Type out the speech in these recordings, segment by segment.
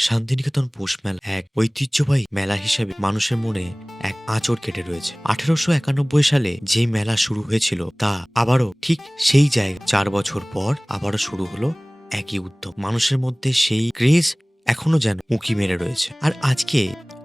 শান্তিনিকেতন পৌষ মেলা এক ঐতিহ্যবাহী মেলা হিসেবে মানুষের মনে এক আঁচড় কেটে রয়েছে। আঠারোশো একানব্বই সালে যে মেলা শুরু হয়েছিল, তা আবারও ঠিক সেই জায়গায় চার বছর পর আবারও শুরু হলো একই উদ্যোগ। মানুষের মধ্যে সেই ক্রেজ এখনও যেন উঁকি মেরে রয়েছে। আর আজকে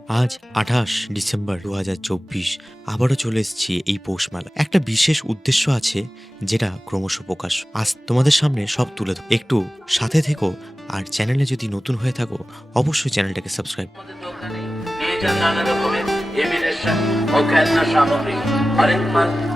আজ আঠাশ ডিসেম্বর দু হাজার চব্বিশ আবারও চলে এসেছি এই পৌষ মেলা একটা বিশেষ উদ্দেশ্য আছে যেটা ক্রমশ প্রকাশ। আজ তোমাদের সামনে সব তুলে ধর একটু সাথে থেকো আর চ্যানেলে যদি নতুন হয়ে থাকো, অবশ্যই চ্যানেলটাকে সাবস্ক্রাইব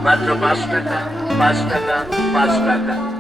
মাত্র পাঁচ টাকা পাঁচ টাকা পাঁচ টাকা।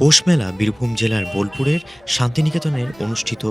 পৌষ মেলা বীরভূম জেলার বোলপুরের শান্তিনিকেতনের অনুষ্ঠিত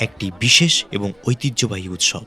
একটি বিশেষ এবং ঐতিহ্যবাহী উৎসব।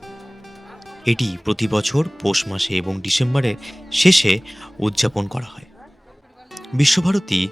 এটি প্রতি বছর পৌষ মাসে এবং ডিসেম্বরের শেষে উদযাপন করা হয়। বিশ্বভারতী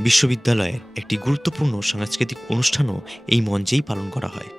বিশ্ববিদ্যালয়ের একটি গুরুত্বপূর্ণ সাংস্কৃতিক অনুষ্ঠানও এই মঞ্চেই পালন করা হয়।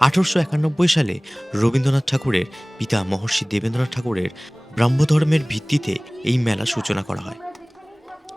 আঠারোশো একানব্বই সালে রবীন্দ্রনাথ ঠাকুরের পিতা মহর্ষি দেবেন্দ্রনাথ ঠাকুরের ব্রাহ্মধর্মের ভিত্তিতে এই মেলা সূচনা করা হয়।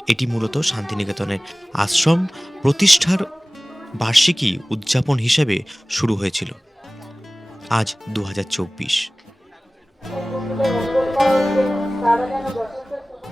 এটি মূলত শান্তিনিকেতনের আশ্রম প্রতিষ্ঠার বার্ষিকী উদযাপন হিসেবে শুরু হয়েছিল। আজ দু হাজার চব্বিশ।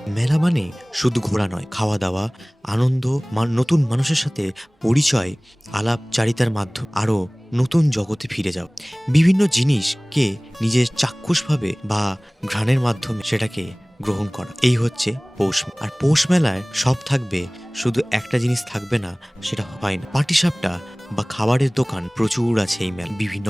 মেলা মানে শুধু ঘোরা নয় খাওয়া দাওয়া আনন্দ নতুন মানুষের সাথে পরিচয়, আলাপচারিতার মাধ্যম, আরও নতুন জগতে ফিরে যাও বিভিন্ন জিনিসকে নিজের চাক্ষুষভাবে বা ঘ্রাণের মাধ্যমে সেটাকে গ্রহণ করা। এই হচ্ছে পৌষ আর পৌষ মেলায় সব থাকবে, শুধু একটা জিনিস থাকবে না, সেটা হয় না। পাটিসাপটা বা খাবারের দোকান প্রচুর আছে এই মেলা বিভিন্ন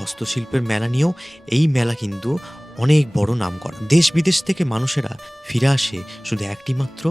হস্তশিল্পের মেলা নিয়েও এই মেলা কিন্তু অনেক বড় নাম করা দেশ বিদেশ থেকে মানুষেরা ফিরে আসে শুধু একটি মাত্র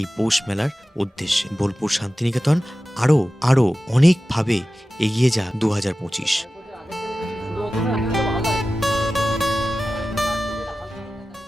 এই পৌষ মেলার উদ্দেশ্যে। বোলপুর শান্তিনিকেতন আরও আরও অনেকভাবে এগিয়ে যা দু হাজার পঁচিশ।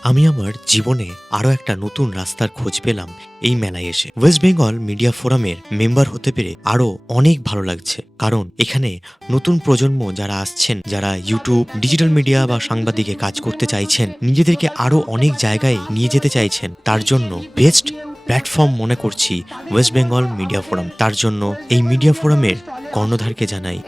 আমি আমার জীবনে আরও একটা নতুন রাস্তার খোঁজ পেলাম এই মেলায় এসে। ওয়েস্ট বেঙ্গল মিডিয়া ফোরামের মেম্বার হতে পেরে আরও অনেক ভালো লাগছে। কারণ এখানে নতুন প্রজন্ম যারা আসছেন, যারা ইউটিউব ডিজিটাল মিডিয়া বা সাংবাদিকে কাজ করতে চাইছেন, নিজেদেরকে আরও অনেক জায়গায় নিয়ে যেতে চাইছেন, তার জন্য বেস্ট প্ল্যাটফর্ম মনে করছি ওয়েস্ট বেঙ্গল মিডিয়া ফোরাম তার জন্য এই মিডিয়া ফোরামের কর্ণধারকে জানাই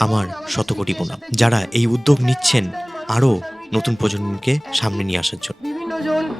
আমার শতকোটি প্রণাম। যারা এই উদ্যোগ নিচ্ছেন আরও নতুন প্রজন্মকে সামনে নিয়ে আসার জন্য।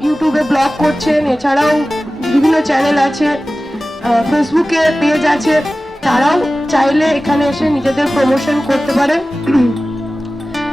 ইউটিউবে ব্লগ করছেন এছাড়াও বিভিন্ন চ্যানেল আছে ফেসবুকে পেজ আছে তারাও চাইলে এখানে এসে নিজেদের প্রমোশন করতে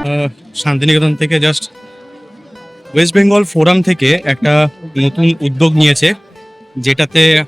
আহ, শান্তিনিকেতন থেকে জাস্ট ওয়েস্ট বেঙ্গল ফোরাম থেকে একটা নতুন উদ্যোগ নিয়েছে যেটাতে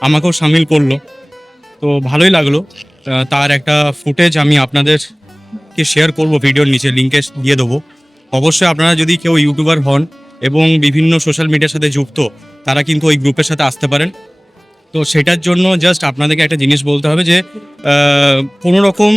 আমাকেও সামিল করল। তো ভালোই লাগল। তার একটা ফুটেজ আমি আপনাদেরকে শেয়ার করব ভিডিওর নিচে লিঙ্কে দিয়ে দেবো। অবশ্যই আপনারা যদি কেউ ইউটিউবার হন এবং বিভিন্ন সোশ্যাল মিডিয়ার সাথে যুক্ত, তারা কিন্তু ওই গ্রুপের সাথে আসতে পারেন। তো সেটার জন্য জাস্ট আপনাদেরকে একটা জিনিস বলতে হবে যে কোনো রকম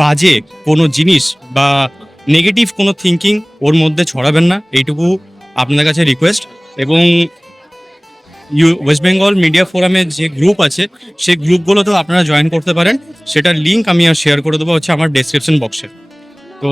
বাজে কোনো জিনিস বা নেগেটিভ কোনো থিঙ্কিং ওর মধ্যে ছড়াবেন না, এইটুকু আপনাদের কাছে রিকোয়েস্ট এবং ইউ ওয়েস্ট বেঙ্গল মিডিয়া ফোরামের যে গ্রুপ আছে, সেই গ্রুপগুলোতেও আপনারা জয়েন করতে পারেন। সেটার লিঙ্ক আমি আর শেয়ার করে দেবো হচ্ছে আমার ডেসক্রিপশন বক্সে তো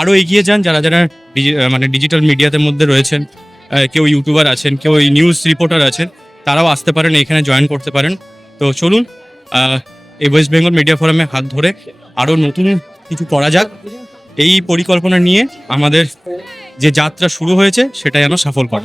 আরও এগিয়ে যান যারা যারা মানে ডিজিটাল মিডিয়াতে মধ্যে রয়েছেন কেউ ইউটিউবার আছেন, কেউ নিউজ রিপোর্টার আছেন, তারাও আসতে পারেন, এখানে জয়েন করতে পারেন। তো চলুন এই ওয়েস্ট বেঙ্গল মিডিয়া ফোরামে হাত ধরে আরও নতুন কিছু করা যাক। এই পরিকল্পনা নিয়ে আমাদের যে যাত্রা শুরু হয়েছে সেটা যেন সফল করে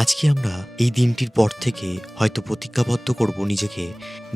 আজকে আমরা এই দিনটির পর থেকে হয়তো প্রতিজ্ঞাবদ্ধ করব নিজেকে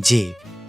যে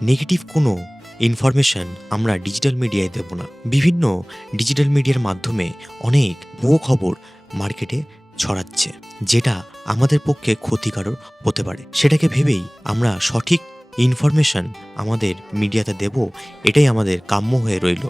নেগেটিভ কোনো ইনফরমেশন আমরা ডিজিটাল মিডিয়ায় দেব না। বিভিন্ন ডিজিটাল মিডিয়ার মাধ্যমে অনেক ভুয়ো খবর মার্কেটে ছড়াচ্ছে, যেটা আমাদের পক্ষে ক্ষতিকারক হতে পারে। সেটাকে ভেবেই আমরা সঠিক ইনফরমেশন আমাদের মিডিয়াতে দেব, এটাই আমাদের কাম্য হয়ে রইল।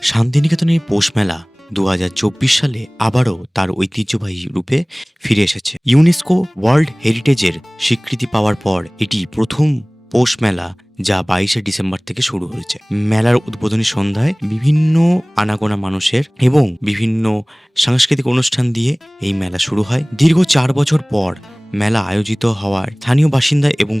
শান্তিনিকেতনের পৌষ মেলা দু হাজার চব্বিশ সালে আবারও তার ঐতিহ্যবাহী রূপে ফিরে এসেছে। ইউনেস্কো ওয়ার্ল্ড হেরিটেজের স্বীকৃতি পাওয়ার পর এটি প্রথম পৌষ মেলা যা বাইশে ডিসেম্বর থেকে শুরু হয়েছে। মেলার উদ্বোধনী সন্ধ্যায় বিভিন্ন আনাগোনা মানুষের এবং বিভিন্ন সাংস্কৃতিক অনুষ্ঠান দিয়ে এই মেলা শুরু হয়। দীর্ঘ চার বছর পর মেলা আয়োজিত হওয়ার স্থানীয় বাসিন্দা এবং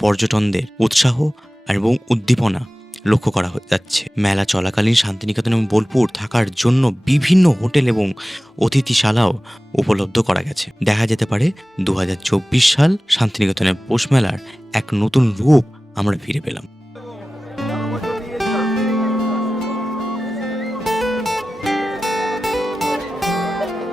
পর্যটনদের উৎসাহ এবং উদ্দীপনা লক্ষ্য করা যাচ্ছে। মেলা চলাকালীন শান্তিনিকেতন এবং বোলপুর থাকার জন্য বিভিন্ন হোটেল এবং অতিথিশালাও উপলব্ধ করা গেছে। দেখা যেতে পারে দু হাজার চব্বিশ সাল শান্তিনিকেতনের পোষ মেলার এক নতুন রূপ আমরা ফিরে পেলাম।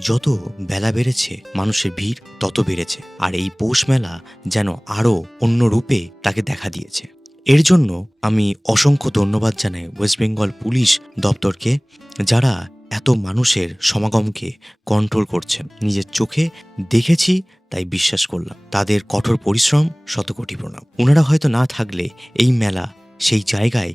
যত বেলা বেড়েছে, মানুষের ভিড় তত বেড়েছে, আর এই পৌষ মেলা যেন আরও অন্য রূপে তাকে দেখা দিয়েছে। এর জন্য আমি অসংখ্য ধন্যবাদ জানাই ওয়েস্ট বেঙ্গল পুলিশ দপ্তরকে, যারা এত মানুষের সমাগমকে কন্ট্রোল করছেন। নিজের চোখে দেখেছি, তাই বিশ্বাস করলাম। তাদের কঠোর পরিশ্রম শতকোটি প্রণাম। ওনারা হয়তো না থাকলে এই মেলা সেই জায়গায়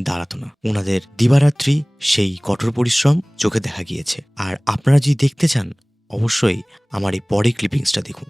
দাঁড়াতো না। ওনাদের দিবারাত্রি সেই কঠোর পরিশ্রম চোখে দেখা গিয়েছে। আর আপনারা যদি দেখতে চান, অবশ্যই আমার এই পরে ক্লিপিংসটা দেখুন।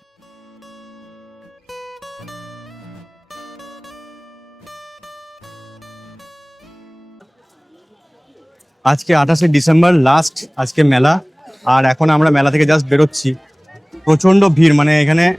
আজকে আঠাশে ডিসেম্বর লাস্ট আজকে মেলা। আর এখন আমরা মেলা থেকে জাস্ট বেরোচ্ছি। প্রচণ্ড ভিড় মানে এখানে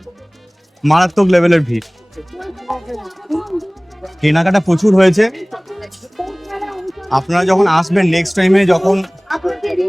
মারাত্মক লেভেলের ভিড়। কেনাকাটা প্রচুর হয়েছে। আপনারা যখন আসবেন নেক্সট টাইমে যখন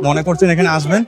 মনে করছেন এখানে আসবেন,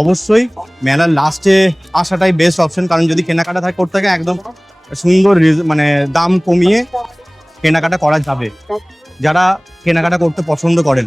অবশ্যই মেলার লাস্টে আসাটাই বেস্ট অপশন কারণ যদি কেনাকাটা থাকে করতে থাকে, একদম সুন্দর মানে দাম কমিয়ে কেনাকাটা করা যাবে। যারা কেনাকাটা করতে পছন্দ করেন,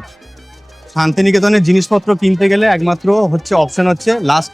শান্তিনিকেতনের জিনিসপত্র কিনতে গেলে একমাত্র হচ্ছে অপশন হচ্ছে লাস্ট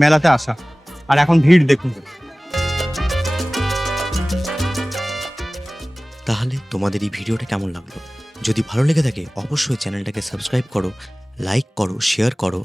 মেলাতে আসা। আর এখন ভিড় দেখুন। তাহলে তোমাদের এই ভিডিওটা কেমন লাগল? যদি ভালো লেগে থাকে, অবশ্যই চ্যানেলটাকে সাবস্ক্রাইব করো, লাইক করো, শেয়ার করো,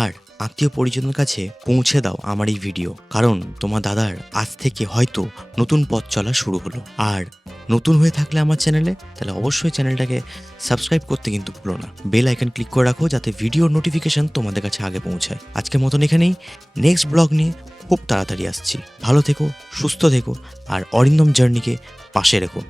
আর আত্মীয় পরিজনের কাছে পৌঁছে দাও আমার এই ভিডিও। কারণ তোমার দাদার আজ থেকে হয়তো নতুন পথ চলা শুরু হলো। আর নতুন হয়ে থাকলে আমার চ্যানেলে, তাহলে অবশ্যই চ্যানেলটাকে সাবস্ক্রাইব করতে কিন্তু ভুলো না। বেল আইকন ক্লিক করে রাখো যাতে ভিডিওর নোটিফিকেশন তোমাদের কাছে আগে পৌঁছায়। আজকের মতন এখানেই। নেক্সট ব্লগ নিয়ে খুব তাড়াতাড়ি আসছি। ভালো থেকো, সুস্থ থেকো, আর অরিন্দম জার্নিকে পাশে রেখো।